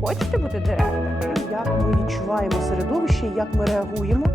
Хочете бути директором? як ми відчуваємо середовище, як ми реагуємо.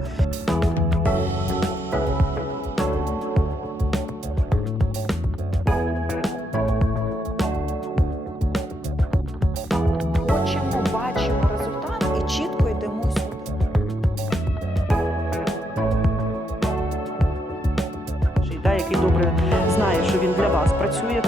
Який добре знає, що він для вас працює.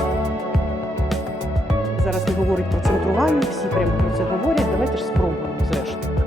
Зараз не говорить про центрування, всі прямо про це говорять. Давайте ж спробуємо зрештою.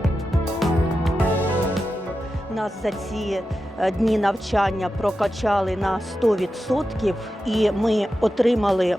Нас за ці е, дні навчання прокачали на 100% і ми отримали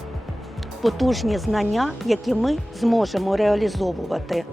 потужні знання, які ми зможемо реалізовувати.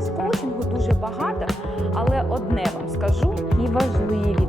З коучингу дуже багато, але одне вам скажу, і важливі.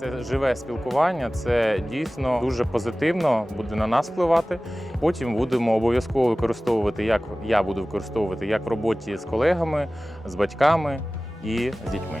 Це живе спілкування, це дійсно дуже позитивно буде на нас впливати. Потім будемо обов'язково використовувати, як я буду використовувати як в роботі з колегами, з батьками і з дітьми.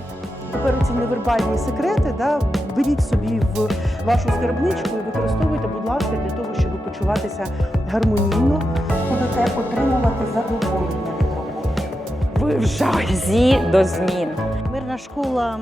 Тепер ці невербальні секрети да, беріть собі в вашу скарбничку і використовуйте, будь ласка, для того, щоб почуватися гармонійно. Будете отримувати задоволення від роботи. Ви в жазі до змін. Мирна школа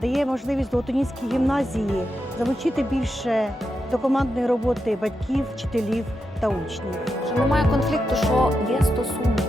дає можливість Золотоніській гімназії залучити більше до командної роботи батьків, вчителів та учнів. Що немає конфлікту, що є стосунки.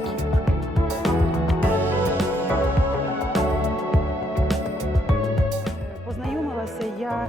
Познайомилася я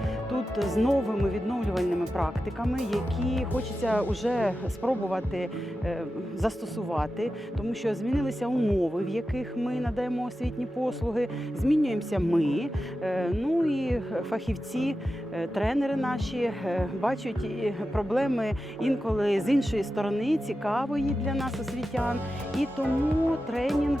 тут з новими відновлювальними практиками, які хочеться вже спробувати е, застосувати, тому що змінилися умови, в яких ми надаємо освітні послуги. Змінюємося ми. е, Ну і фахівці, е, тренери наші бачать проблеми інколи з іншої сторони, цікавої для нас освітян. І тому тренінг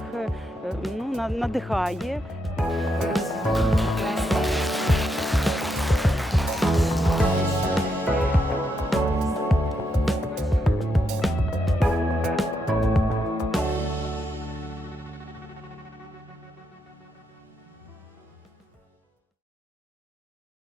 ну, на- надихає. Ось.